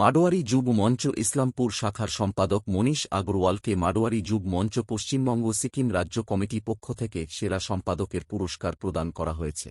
মাডোয়ারি যুব মঞ্চ ইসলামপুর শাখার সম্পাদক মনীষ আগরওয়ালকে মাডোয়ারি যুব মঞ্চ পশ্চিমবঙ্গ সিকিম রাজ্য কমিটি পক্ষ থেকে সেরা সম্পাদকের পুরস্কার প্রদান করা হয়েছে।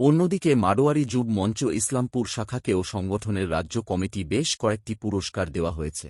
অন্যদিকে মাডোয়ারি যুব মঞ্চ ইসলামপুর শাখাকেও সংগঠনের রাজ্য কমিটি বেশ কয়েকটি পুরস্কার দেওয়া হয়েছে।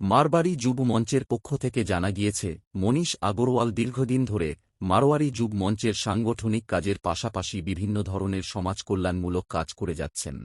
মারবাড়ি যুব মঞ্চের পক্ষ থেকে জানা গিয়েছে, মনীষ আগরওয়াল দীর্ঘদিন ধরে মারোয়ারি যুব মঞ্চের সাংগঠনিক কাজের পাশাপাশি বিভিন্ন ধরনের সমাজকল্যাণমূলক কাজ করে যাচ্ছেন।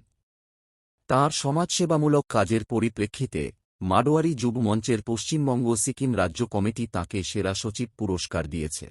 তাঁর সমাজসেবামূলক কাজের পরিপ্রেক্ষিতে, মাডোয়ারি যুব মঞ্চের পশ্চিমবঙ্গ সিকিম রাজ্য কমিটি তাঁকে সেরা সচিব পুরস্কার দিয়েছে।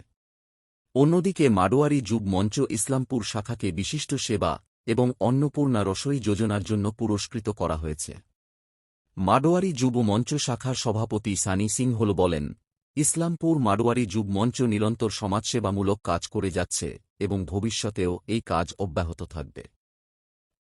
অন্যদিকে মাডোয়ারি যুব মঞ্চ ইসলামপুর শাখাকে বিশিষ্ট সেবা এবং অন্নপূর্ণা রসই যোজনার জন্য পুরস্কৃত করা হয়েছে। মাডোয়ারি যুব মঞ্চ শাখার সভাপতি সানি সিংহল বলেন, ইসলামপুর মাডোয়ারি যুব মঞ্চ নিরন্তর সমাজসেবামূলক কাজ করে যাচ্ছে এবং ভবিষ্যতেও এই কাজ অব্যাহত থাকবে।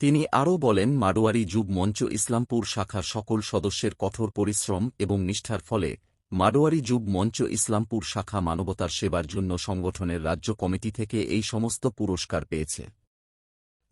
তিনি আরও বলেন মাডোয়ারি যুব মঞ্চ ইসলামপুর শাখার সকল সদস্যের কঠোর পরিশ্রম এবং নিষ্ঠার ফলে মাডোয়ারি যুব মঞ্চ ইসলামপুর শাখা মানবতার সেবার জন্য সংগঠনের রাজ্য কমিটি থেকে এই সমস্ত পুরস্কার পেয়েছে।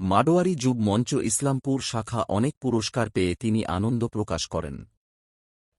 মাডোয়ারি যুব মঞ্চ ইসলামপুর শাখা অনেক পুরস্কার পেয়ে তিনি আনন্দ প্রকাশ করেন।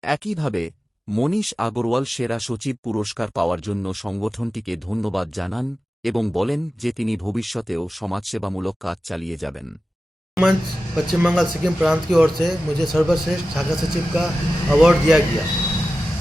একইভাবে, মনীষ আগরওয়াল সেরা সচিব পুরস্কার পাওয়ার জন্য সংগঠনটিকে ধন্যবাদ জানান এবং বলেন যে তিনি ভবিষ্যতেও সমাজসেবামূলক কাজ চালিয়ে যাবেন। मंच पश्चिम बंगाल सिक्किम प्रांत की ओर से मुझे सर्वश्रेष्ठ शाखा सचिव का अवार्ड दिया गया।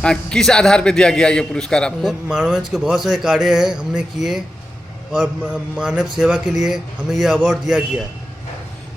हाँ, किस आधार पे दिया गया ये पुरस्कार आपको? मानवंच के बहुत सारे कार्य हैं हमने किए और मानव सेवा के लिए हमें ये अवार्ड दिया गया।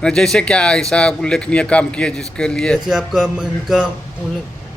है जैसे क्या ऐसा उल्लेखनीय काम किए जिसके लिए? जैसे आपका इनका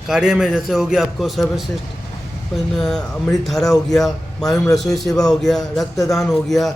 कार्य में जैसे हो गया आपको सर्वश्रेष्ठ अमृत धारा हो गया मालूम रसोई सेवा हो गया रक्तदान हो गया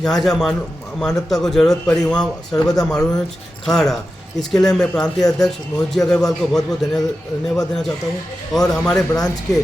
जहाँ जहाँ मानव, मानवता को ज़रूरत पड़ी, वहाँ सर्वदा मालूम खड़ा। रहा इसके लिए मैं प्रांतीय अध्यक्ष मोहित जी अग्रवाल को बहुत बहुत धन्यवाद देना चाहता हूँ। और हमारे ब्रांच के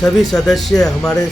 सभी सदस्य हमारे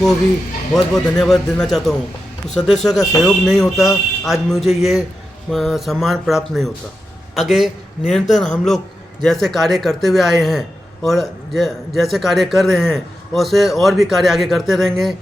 को भी बहुत बहुत धन्यवाद देना चाहता हूँ। सदस्यों का सहयोग नहीं होता, आज मुझे ये सम्मान प्राप्त नहीं होता। आगे निरंतर हम लोग जैसे कार्य करते हुए आए हैं और जैसे कार्य कर रहे हैं वैसे और भी कार्य आगे करते रहेंगे।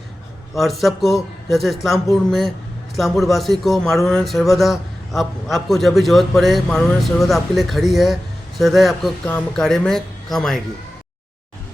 और सबको, जैसे इस्लामपुर में इस्लामपुर वासी को मारून सर्वदा, आप, आपको जब भी ज़रूरत पड़े मारून सर्वदा आपके लिए खड़ी है। सदैव आपको काम, कार्य में काम आएगी।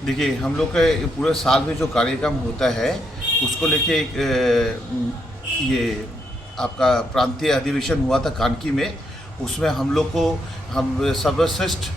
देखिए, हम लोग का पूरे साल में जो कार्यक्रम होता है, उसको लेके एक ये आपका प्रांतीय अधिवेशन हुआ था कानकी में। उसमें हम लोग को, हम सर्वश्रेष्ठ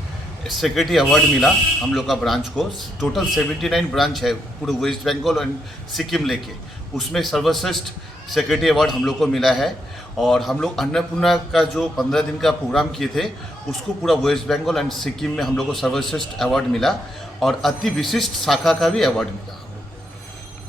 सेक्रेटरी अवार्ड मिला हम लोग का ब्रांच को। टोटल 79 ब्रांच है पूरे वेस्ट बंगाल एंड सिक्किम लेके। उसमें सर्वश्रेष्ठ सेक्रेटरी अवार्ड हम लोग को मिला है और हम लोग अन्नपूर्णा का जो पंद्रह दिन का प्रोग्राम किए थे, उसको पूरा वेस्ट बंगाल एंड सिक्किम में हम लोग को सर्वश्रेष्ठ अवार्ड मिला और अति विशिष्ट शाखा का भी अवार्ड मिला।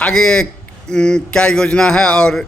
आगे क्या योजना है और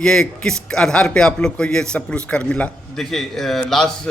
ये किस आधार पे आप लोग को ये सब पुरस्कार मिला? देखिए लास्ट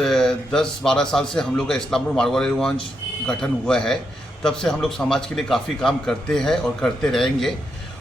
दस बारह साल से हम लोग का इस्लामपुर मारवाड़ी वंश गठन हुआ है। तब से हम लोग समाज के लिए काफ़ी काम करते हैं और करते रहेंगे।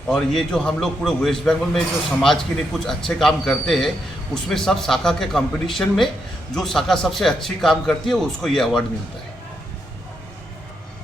और ये जो हम लोग पूरे वेस्ट बंगाल में जो समाज के लिए कुछ अच्छे काम करते हैं उसमें सब शाखा के कंपटीशन में जो शाखा सबसे अच्छी काम करती है उसको ये अवार्ड मिलता है।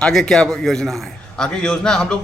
आगे क्या योजना है? आगे योजना हम लोग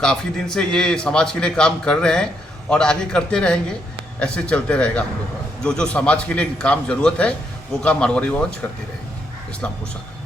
काफ़ी दिन से ये समाज के लिए काम कर रहे हैं और आगे करते रहेंगे। ऐसे चलते रहेगा हम लोग। का जो जो समाज के लिए काम ज़रूरत है, वो काम मारवाड़ी वंश करती रहेगी, इस्लामपुर शाखा